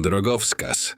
Drogowskaz.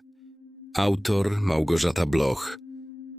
Autor Małgorzata Bloch.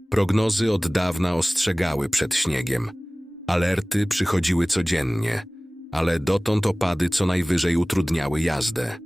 Prognozy od dawna ostrzegały przed śniegiem. Alerty przychodziły codziennie, ale dotąd opady co najwyżej utrudniały jazdę.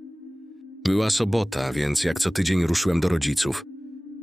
Była sobota, więc jak co tydzień ruszyłem do rodziców.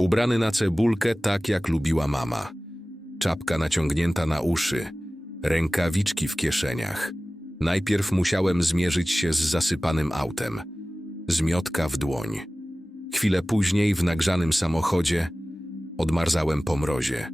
Ubrany na cebulkę tak jak lubiła mama. Czapka naciągnięta na uszy, rękawiczki w kieszeniach. Najpierw musiałem zmierzyć się z zasypanym autem. Zmiotka w dłoń. Chwilę później w nagrzanym samochodzie odmarzałem po mrozie.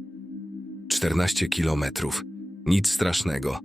14 kilometrów. Nic strasznego.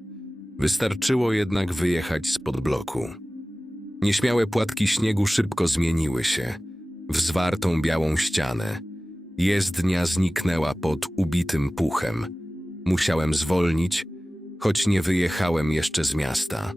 Wystarczyło jednak wyjechać spod bloku. Nieśmiałe płatki śniegu szybko zmieniły się w zwartą białą ścianę. Jezdnia zniknęła pod ubitym puchem. Musiałem zwolnić, choć nie wyjechałem jeszcze z miasta.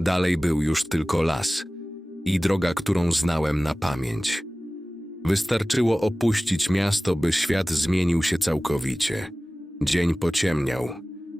Dalej był już tylko las i droga, którą znałem na pamięć. Wystarczyło opuścić miasto, by świat zmienił się całkowicie. Dzień pociemniał,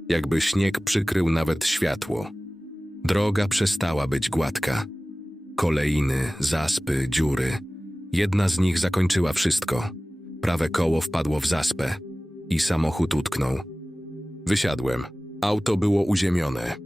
jakby śnieg przykrył nawet światło. Droga przestała być gładka. Kolejny, zaspy, dziury. Jedna z nich zakończyła wszystko. Prawe koło wpadło w zaspę i samochód utknął. Wysiadłem. Auto było uziemione.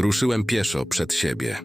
Ruszyłem pieszo przed siebie.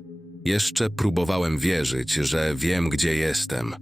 Jeszcze próbowałem wierzyć, że wiem, gdzie jestem,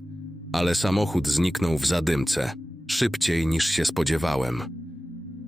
ale samochód zniknął w zadymce, szybciej niż się spodziewałem.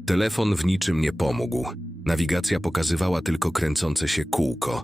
Telefon w niczym nie pomógł. Nawigacja pokazywała tylko kręcące się kółko,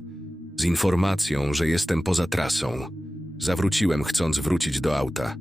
z informacją, że jestem poza trasą. Zawróciłem, chcąc wrócić do auta.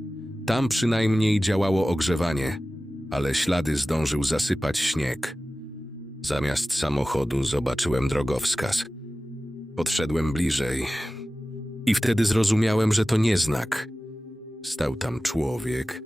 Tam przynajmniej działało ogrzewanie, ale ślady zdążył zasypać śnieg. Zamiast samochodu zobaczyłem drogowskaz. Podszedłem bliżej i wtedy zrozumiałem, że to nie znak. Stał tam człowiek,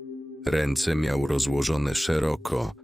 ręce miał rozłożone szeroko,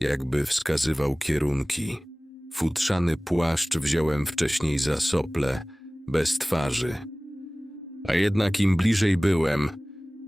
jakby wskazywał kierunki. Futrzany płaszcz wziąłem wcześniej za sople, bez twarzy. A jednak im bliżej byłem,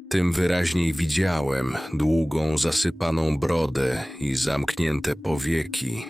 tym wyraźniej widziałem długą, zasypaną brodę i zamknięte powieki.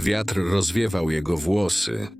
Wiatr rozwiewał jego włosy.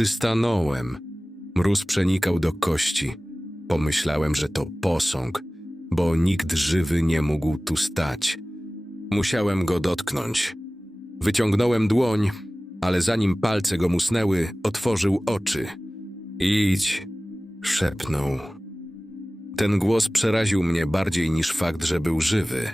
Przystanąłem. Mróz przenikał do kości. Pomyślałem, że to posąg, bo nikt żywy nie mógł tu stać. Musiałem go dotknąć. Wyciągnąłem dłoń, ale zanim palce go musnęły, otworzył oczy. Idź, szepnął. Ten głos przeraził mnie bardziej niż fakt, że był żywy.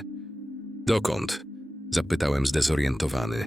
Dokąd? Zapytałem zdezorientowany.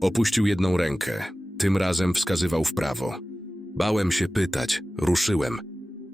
Opuścił jedną rękę. Tym razem wskazywał w prawo. Bałem się pytać, ruszyłem.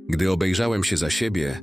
Gdy obejrzałem się za siebie,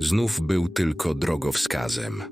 znów był tylko drogowskazem.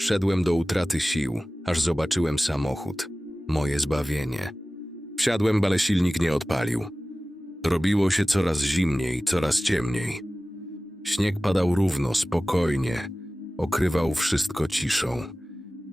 Szedłem do utraty sił, aż zobaczyłem samochód. Moje zbawienie. Wsiadłem, ale silnik nie odpalił. Robiło się coraz zimniej, coraz ciemniej. Śnieg padał równo, spokojnie, okrywał wszystko ciszą.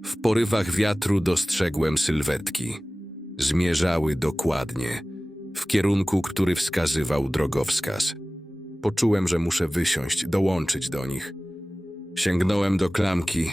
W porywach wiatru dostrzegłem sylwetki. Zmierzały dokładnie, w kierunku, który wskazywał drogowskaz. Poczułem, że muszę wysiąść, dołączyć do nich. Sięgnąłem do klamki,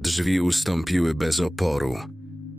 drzwi ustąpiły bez oporu,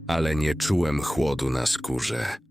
ale nie czułem chłodu na skórze.